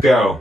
Go.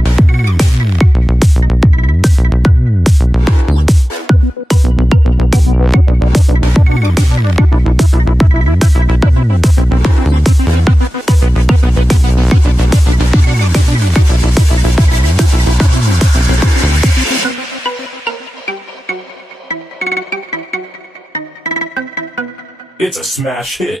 It's a smash hit.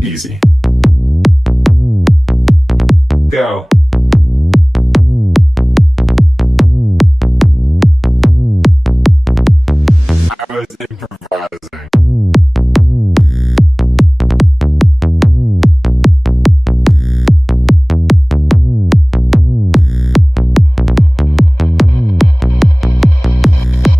Easy. Go.